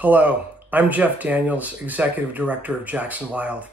Hello, I'm Geoff Daniels, Executive Director of Jackson Wild.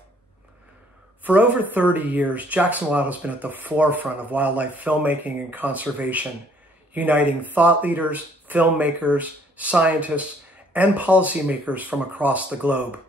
For over 30 years, Jackson Wild has been at the forefront of wildlife filmmaking and conservation, uniting thought leaders, filmmakers, scientists, and policymakers from across the globe.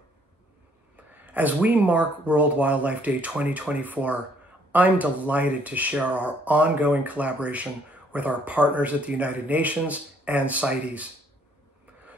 As we mark World Wildlife Day 2024, I'm delighted to share our ongoing collaboration with our partners at the United Nations and CITES.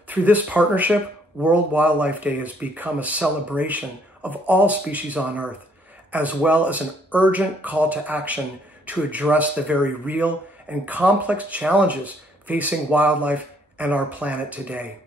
Through this partnership, World Wildlife Day has become a celebration of all species on Earth, as well as an urgent call to action to address the very real and complex challenges facing wildlife and our planet today.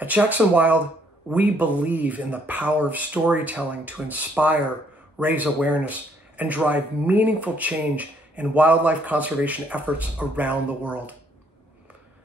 At Jackson Wild, we believe in the power of storytelling to inspire, raise awareness, and drive meaningful change in wildlife conservation efforts around the world.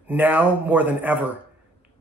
Now more than ever,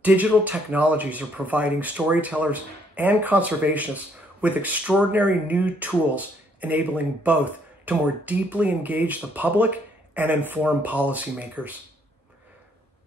digital technologies are providing storytellers and conservationists with extraordinary new tools enabling both to more deeply engage the public and inform policymakers.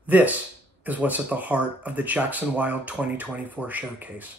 This is what's at the heart of the Jackson Wild 2024 showcase.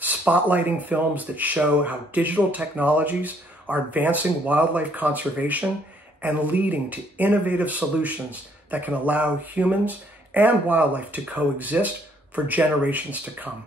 Spotlighting films that show how digital technologies are advancing wildlife conservation and leading to innovative solutions that can allow humans and wildlife to coexist for generations to come.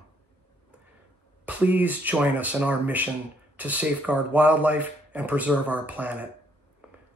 Please join us in our mission to safeguard wildlife and preserve our planet.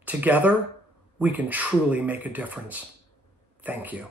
Together, we can truly make a difference. Thank you.